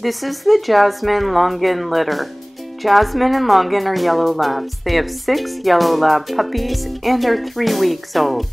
This is the Jasmine Longan litter. Jasmine and Longan are yellow labs. They have six yellow lab puppies and they're three weeks old.